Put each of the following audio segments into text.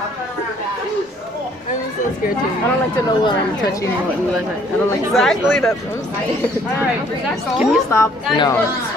I'm so scared too. I don't like to know what I'm touching unless I, I don't like exactly to touch Exactly. stuff. That's Can you stop? No.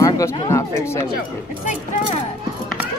Marcos cannot fix everything. It's like that.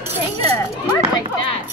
Take it. Mark like that.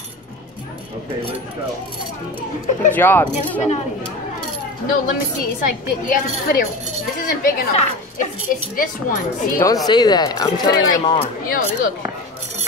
Okay, let's go. Good job. No, let me see. It's like you have to put it. This isn't big enough. It's it's this one. See? Don't say that. I'm Put telling it your mom. You know, look. You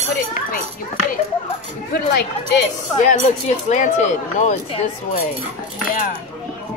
put it. Wait. You put it. You put it like this. Yeah, look, see, it's slanted. No, it's this way. Yeah.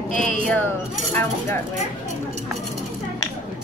Hey yo, I almost got away.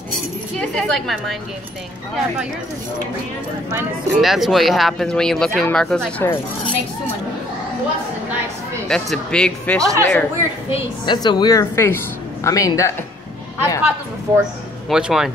This is like my mind game thing. Yeah, but yours is mine is. And that's what happens when you look in Marcos' hair. Makes too much. What's a nice fish? That's a big fish Oh, it has a weird face. That's a weird face. I mean, that. I've yeah. caught this before. Which one?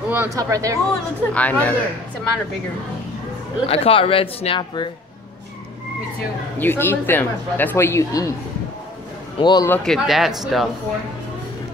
The one on top right there. Oh, it looks like I brother. never. Except mine are bigger. I like- caught red snapper. Me too. You Some eat looks like them. That's what you eat. Well, look at that stuff.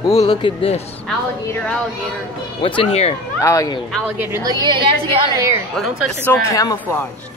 Ooh, look at this. Alligator, alligator, What's in here? Alligator. alligator. Look, you you have to get under there. Look, Don't touch it's so grass. camouflaged.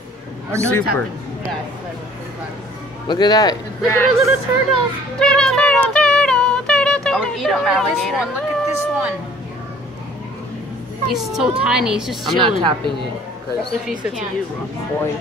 Or no Super. tapping. Yeah, like- Look at that. Look at a little turtle. Turtle, turtle, turtle, turtle, turtle. I would eat them, Look this alligator. one. Look at this one. He's so tiny. He's just I'm chilling. not tapping it. Cause If he said to you, boy.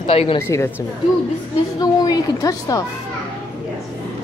I thought you were gonna say that to me. Dude, this, this is the one where you can touch stuff.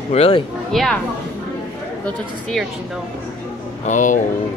Really? Yeah. Don't touch the sea urchin though. Oh.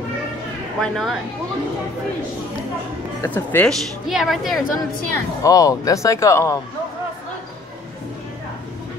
Why not? That's a fish? Yeah, right there. It's under the sand. Oh, that's like a um.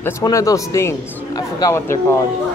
That's one of those things. I forgot what they're called.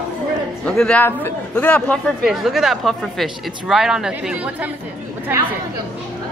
Look at that! Look at that puffer fish! Look at that puffer fish! It's right on the thing. What time is it? What time is it?